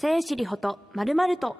聖子里穂とまるまると。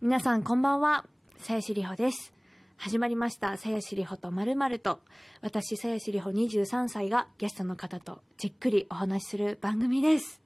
皆さんこんばんは。聖子里穂です。始まりました。聖子里穂とまるまると。私、聖子里穂23歳がゲストの方とじっくりお話しする番組です。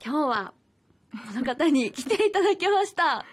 今日は、この方に来ていただきました。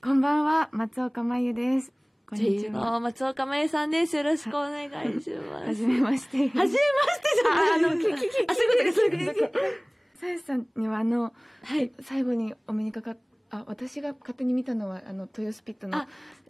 こんばんは、松岡真由です。こんにちは。の松岡真由さんです。よろしくお願いします。はじめまして。はじめましてじゃないああの、あ、そういうことです、そういうことです。さやさんにはあの、はい。最後にお目にかかっあ、私が勝手に見たのは、あの、豊洲ピットのあ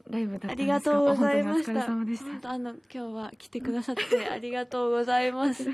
ライブだったんあですりがとうございました。あの、今日は来てくださって ありがとうございます。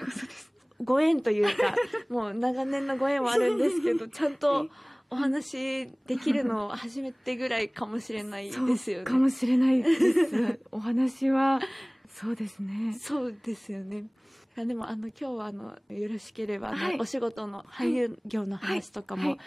ご縁というか、もう長年のご縁はあるんですけど、ちゃんとお話できるの初めてぐらいかもしれないですよね。かもしれないです。お話は、そうですね。そうですよね。あでもあの今日はあのよろしければはいお仕事の俳優業の話とかも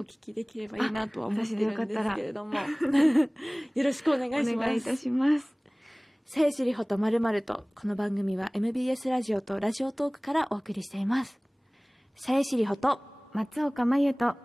お聞きできればいいなとは思ってるんですけれども、あ よろしくお願おいします。願いいたします。聖子里穂とまるまると、この番組は MBS ラジオとラジオトークからお送りしています。聖子里穂と、松岡真由と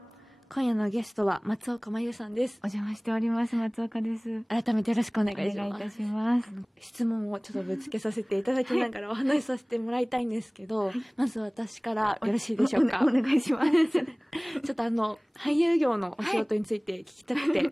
今夜のゲストは松岡真由さんです。お邪魔しております、松岡です。改めてよろしくお願おいします。願いいたしますあ。の質問をちょっとぶつけさせていただきながらお話しさせてもらいたいんですけど、まず私からよろしいでしょうか？おお願いします。ちょっとあの、俳優業のお仕事について聞きたくて、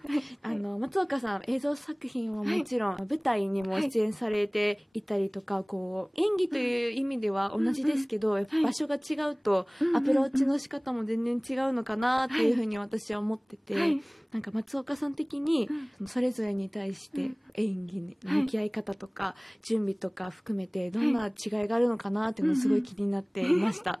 あの、松岡さん映像作品はもちろん、舞台にも出演されていたりとか、こう、演技という意味では同じですけど、場所が違うと、アプローチの仕方も全然違うのかなっていうふうに私は思ってて、はい。なんか松岡さん的に、それぞれに対してうん。演技に向き合い方とか、準備とか含めてどんな違いがあるのかなっていうのをすごい気になっていました。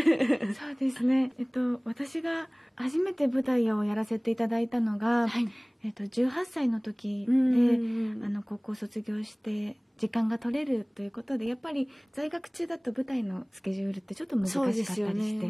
そうですね。えっと、私が初めて舞台をやらせていただいたのが、はい。えっと、18歳の時うで、ん。あの、高校卒業して、時間が取れるということで、やっぱり在学中だと舞台のスケジュールってちょっと難しかったりして、うんうんう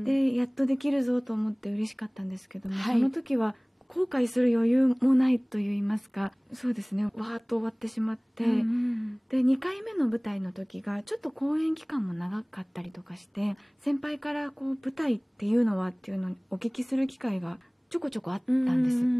んで、やっとできるぞと思って嬉しかったんですけども、はい。その時は後悔する余裕もないと言いますか、そうですね、わーっと終わってしまって、うんうんで2回目の舞台の時がちょっと公演期間も長かったりとかして先輩からこう舞台っていうのはっていうのをお聞きする機会がちょこちょこあったんです、うんうんう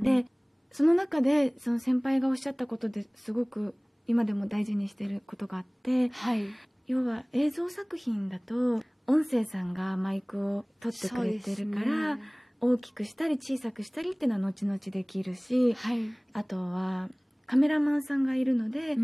ん。でその中でその先輩がおっしゃったことですごく今でも大事にしてることがあってはい。要は映像作品だと音声さんがマイクを取ってくれてるから、ね大きくしたり小さくしたりっていうのは後々できるしはい。あとはカメラマンさんがいるので、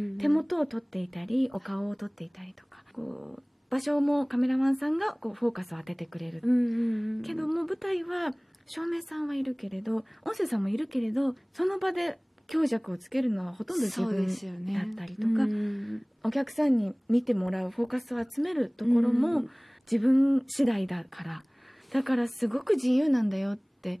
手手元を撮っていたりお顔を撮っていたりとかこう場所もカメラマンさんがこうフォーカスを当ててくれる、うんうんうんけども舞台は照明さんはいるけれど音声さんもいるけれどその場で強弱をつけるのはほとんど自分だったりとか、うんうんお客さんに見てもらうフォーカスを集めるところうもん自分次第だからだからすごく自由なんだよって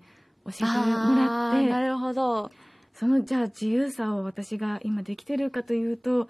教えてもらってなるほど。そのじゃあ自由さを私が今できてるかというと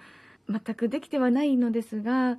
全くできてはないのですが、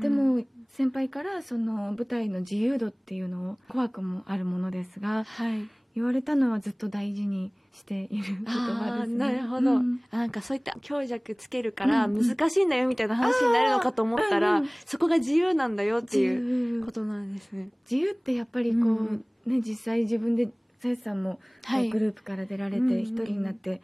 でも先輩からその舞台の自由度っていうのを怖くもあるものですがはい。言われたのはずっと大事にしている言葉ですね。なるほど。うんなんかそういった強弱つけるからうんうん。難しいんだよみたいな話になるのかと思ったら、うんうんそこが自由なんだよっていうことなんですね。自由ってやっぱりこう、うん。ね実際自分でさやさんも、はい。グループから出られうんうん。て一人になって、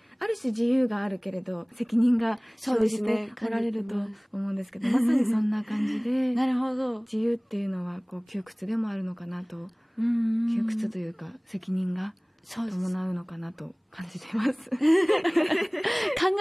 ある種自由があるけれど責任がそう生じですね。ておられると思うんですけどまさにそんな感じで なるほど。自由っていうのはこう窮屈でもあるのかなとうん窮屈というか責任が伴うのかなと感じてます。考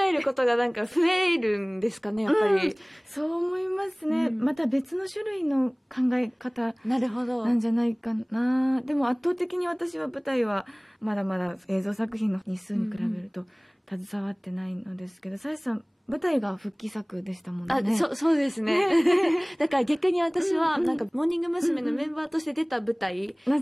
えることがなんか増えるんですかね、やっぱり。そう思いますね、うん。また別の種類の考え方なるほど。なんじゃないかな。でも圧倒的に私は舞台はまだまだ映像作品の日数に比べると携わってないのですけどさやさん舞台が復帰作でしたもんね。あ、そ、そうですね。だから逆に私は、なんか、モーニング娘。のメンバーとして出た舞台の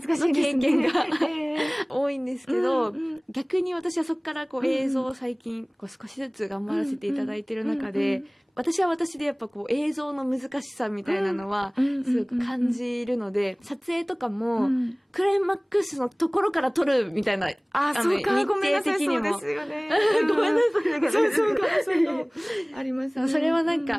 経験がええ。多いんですけど、うんうん。逆に私はそこからこううん映像を最近、こう少しずつ頑張らせていただいてる中うんでうん、私は私でやっぱこう映像の難しさみたいなのはすごく感じるので、撮影とかも、うん。クライマックスのところから撮るみたいな、あ、のそうか、日ごめんなさい、そうですよね。ごめんなさい。そうそうか、そうか。ありますね。それはなんか、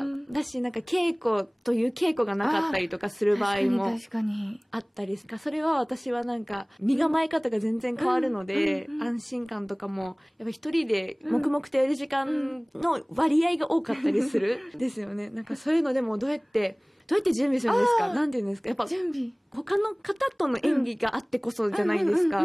うん。だしなんか稽古という稽古がなかったりとかする場合も確かにあったりするそれは私はなんか身構え方が全然変わるので、安心感とかもやっぱ一人で黙々とやる時間の割合が多かったりする。ですよね。なんかそういうのでもどうやってどうやって準備するんですか？なんていうんですか？やっぱ準備。他の方との演技があってこそじゃないですか、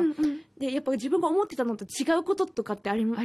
でやっぱ自分が思ってたのと違うこととかってありま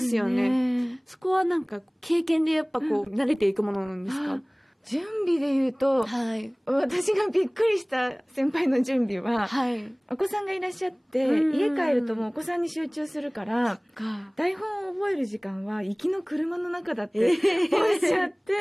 す？よね。そこはなんか経験でやっぱこう、慣れていくものなんですか？あ準備で言うとはい。私がびっくりした先輩の準備ははい。お子さんがいらっしゃってうん。家帰るともうお子さんに集中するからか。台本を覚える時間は行きの車の中だってえおっしゃって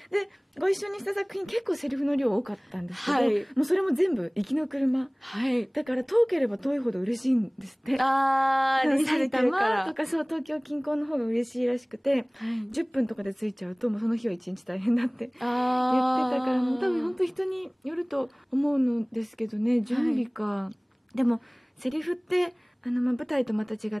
でご一緒にした作品結構セリフの量多かったんですけど、はい。もうそれも全部行きの車はい。だから遠ければ遠いほど嬉しいんですって。あー練習埼玉とかそう東京近郊の方が嬉しいらしくてはい。10分とかで着いちゃうともうその日は一日大変だって言ってあたからもう多分本当人によると思うのですけどね準備か、でもセリフってあのまあ舞台とまた違っ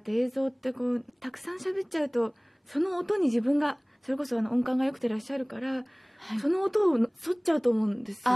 て映像ってこうたくさん喋っちゃうとその音に自分がそれこそあの音感が良くてらっしゃるから、はい。その音を沿っちゃうと思うんですよ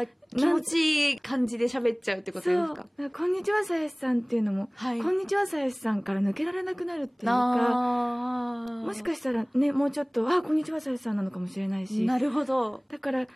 ね。気持ちいい感じで喋っちゃうってことですか？こんにちはさやしさん」っていうのもはい。こんにちはさやしさん」から抜けられなくなるっていうかもしかしたらねもうちょっと「あこんにちはさやしさん」なのかもしれないし。なるほど。だからあんま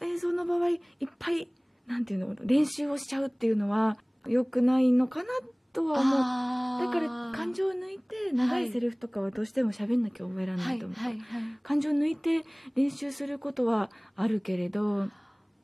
り映像の場合いっぱいなんていうの練習をしちゃうっていうのは良くないのかなとは思う。だから感情を抜いて長いセリフとかはどうしても喋んなきゃ覚えられなはいいと思う、はいはい感情を抜いて練習することはあるけれど。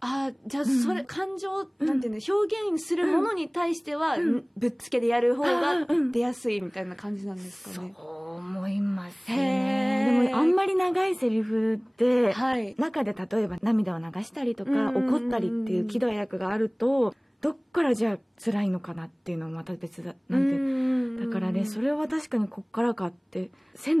あーじゃあうん。それ、感情うん。なんていうの表現するものに対しては、うん。ぶっつけでやる方が出やすいみたいな感じなんですかそうね、思いますへねー。でもあんまり長いセリフではい。中で例えば涙を流したりとかうん。怒ったりっていう喜怒哀楽があるとどっからじゃあ辛いのかなっていうのもまた別だなんて。だからねそれれは確かにこっからかって線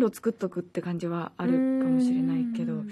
路作っとくって感じはあるかもしれないけど。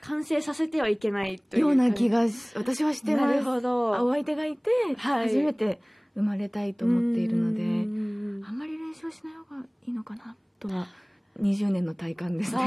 完成させてはいけないというような気が私はしてます。なるほど。お相手がいてはい。初めて生まれたいと思っているのでうん。あんまり練習しない方がいいのかなとは20年の体感ですね。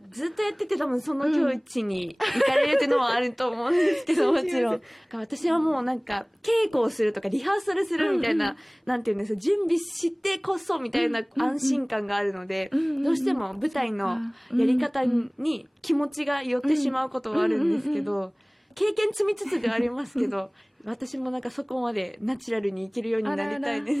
ずっとやってて多分その境地に行かれるっていうのはあると思うんですけど、うん。もちろん。私はもうなんか稽古をするとかリハーサルするみたいな、うんなんていうんですか準備してこそみたいなうん安心感があるので、んんん。どうしても舞台のやり方に気持ちが寄ってしまうことはあるんですけど、経験積みつつではありますけど私もなんかそこまでナチュラルにいけるようになりたいです。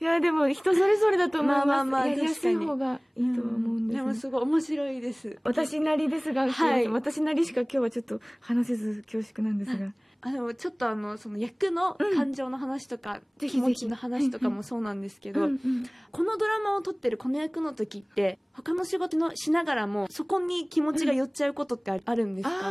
いやでも人それぞれだと思います。まあまあまあやりやすい方がいいとは思うんです、でもすごい面白いです。私なりですが、はい。私なりしか今日はちょっと話せず恐縮なんですが、あのちょっとあのその役のうん。感情の話とか、ぜひぜひ。気持ちの話とかもそうなんですけど、うんうん。このドラマを撮ってるこの役の時って他の仕事のしながらもそこに気持ちが寄っちゃうことってああるんですか、あ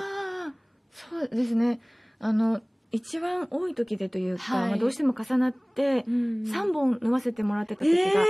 あそうですね。あの一番多い時でというか、はい。まあ、どうしても重なってうん。3本飲ませてもらってたえ時がー。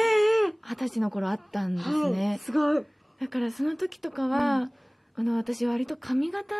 二十歳の頃あったんですはい。ね、すごい。だからその時とかは、あの私割と髪型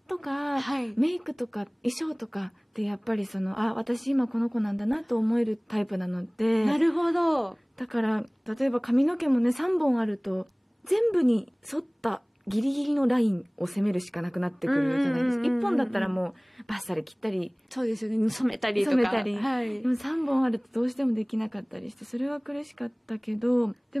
とか、はい。メイクとか衣装とかってやっぱりそのあ私今この子なんだなと思えるタイプなのでなるほど。だから例えば髪の毛もね3本あると全部に沿ったギリギリのラインを攻めるしかなくなってくるじゃないですか。うんうんうんうん。1本だったらもうバッサリ切ったり。そうですよね。染めたりとか。染めたり。はい。でも3本あるとどうしてもできなかったりしてそれは苦しかったけど。で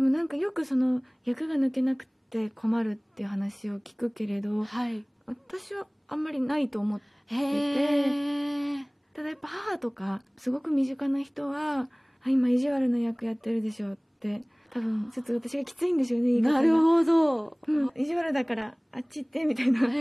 もなんかよくその役が抜けなくて困るっていう話を聞くけれどはい。私はあんまりないと思ってへえただやっぱ母とかすごく身近な人はあ今意地悪な役やってるでしょって多分ちょっと私がきついんでしょうねなるほど。うん、意地悪だからあっち行ってみたいな感感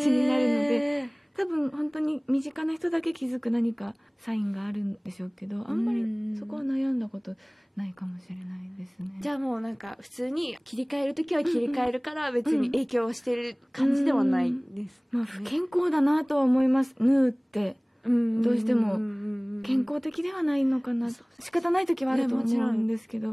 じになるので。多分本当に身近な人だけ気づく何かサインがあるんでしょうけどあんまうん。りそこは悩んだことないかもしれないですね。じゃあもうなんか普通に切り替える時は切り替えるから別に影響してる感じではないです、まあ不健康だなとは思います。ヌーって。うんどうしてもん健康的ではないのかな、仕方ない時はあると思ねもちろん。うんですけど、う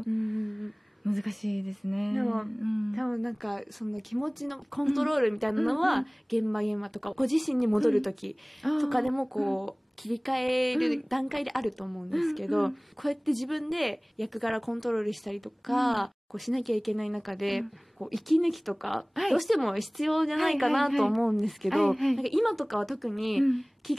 ん難しいですね。でもうん。多分なんかその気持ちのコントロールみたいなのは現場現場とかご自身に戻る時とかでもこう切り替える段階であると思うんですけどこうやって自分で役柄コントロールしたりとかこうしなきゃいけない中で、うん。こう息抜きとか、はい。どうしても必要じゃないかなと思うんですけど、なんか今とかは特にうん。気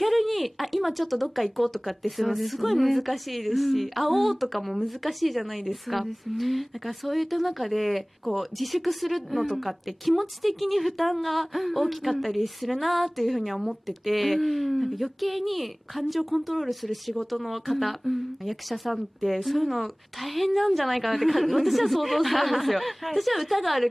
軽にあ今ちょっとどっか行こうとかってするのすごい難しいですしうん。会おうとかも難しいじゃないですか。そうですねだからそういった中でこう自粛するのとかって気持ち的に負担が大きかったりするなというふうには思ってて、うん。なんか余計に感情コントロールする仕事の方、うんうん。役者さんってそういうの大変なんじゃないかなってか 私は想像するんですよ。はい。私は歌がある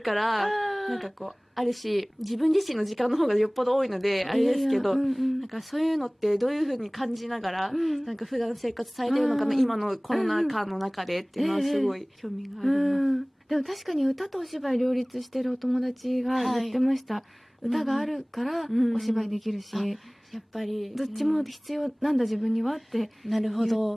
からなんかこうあるし自分自身の時間の方がよっぽど多いのであれですけど、うんうん。なんかそういうのってどういうふうに感じながら、うん。なんか普段生活されてるのかな、うん。今のコロナ禍の中でっていうのはすごい興味があるうな。ん。でも確かに歌とお芝居両立してるお友達が言ってました、歌があるからうんお芝居できるし、うんやっぱりどっちも必要なんだ自分にはってなるほ言ど。っ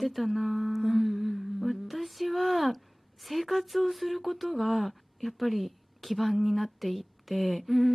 てたな、うんうんうん。私は生活をすることがやっぱり基盤になっていって、うんうんう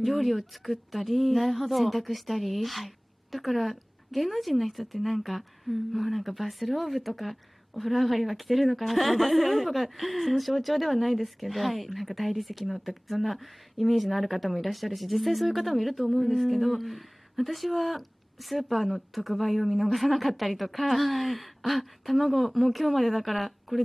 ん料理を作ったり洗濯したり。はい、だから芸能人の人ってなんかうん。もうなんかバスローブとかお風呂上がりは着てるのかなと バスローブがその象徴ではないですけど、はい。なんか大理石のそんなイメージのある方もいらっしゃるし実際そういう方もいると思うんですけど、うん。私はスーパーの特売を見逃さなかったりとか、はい。あ卵もう今日までだからこれ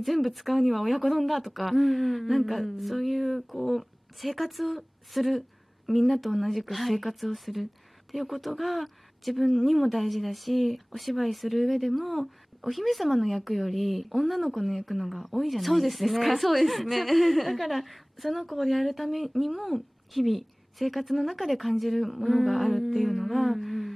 全部使うには親子丼だとか、なんかそういうこう生活をするみんなと同じくはい。生活をする。っていうことが自分にも大事だしお芝居する上でもお姫様の役より女の子の役のが多いじゃなそうでいですすか。ね。そうですね。だからその子をやるためにも日々生活の中で感じるものがあるっていうのは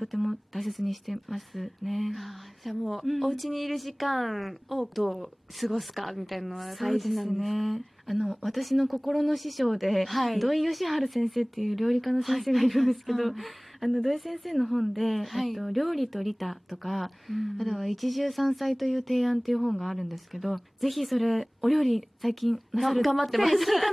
とても大切にしてますね。じゃあもう、うん。お家にいる時間をどう過ごすかみたいなのは大事なんですね。あの私の心の師匠で、はい。土井善晴先生っていう料理家の先生がい。るんですけど、はい。あの土井先生の本で、はい。えっと料理と利他とか、うん。あとは一汁三菜という提案っていう本があるんですけど、ぜひそれお料理最近なさる頑張ってます。聞いた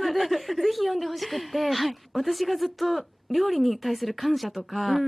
ので、ぜひ読んでほしくって、はい。私がずっと料理に対する感謝とか。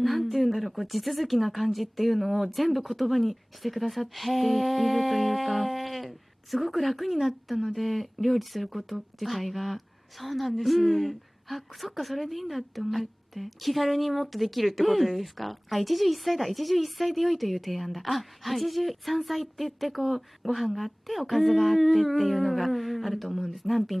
なんていうんだろうこう地続きな感じっていうのを全部言葉にしてくださっているというかすごく楽になったので料理すること自体が。そうなんですね、うん。あそっかそれでいいんだって思って。気軽にもっとできるってことですか、あ一汁一菜だ。一汁一菜で良いという提案だ、あはい。一汁三菜って言ってこうご飯があっておかずがあってっていうのがあると思うんです。何品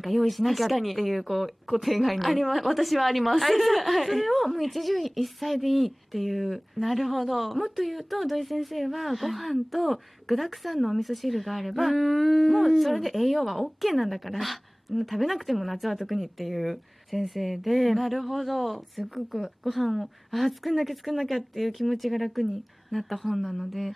か用意しなきゃっていうこう固定概念。ありま私はあります。あ はい。それをもう一汁一菜でいいっていう。なるほど。もっと言うと土井先生はご飯と具だくさんのお味噌汁があれば、ももうそれで栄養は OK なんだからあ。食べなくても夏は特にっていう先生でなるほどすごくご飯をあー作んなきゃ作んなきゃっていう気持ちが楽になった本なので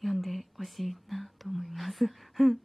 読んでほしいなと思います。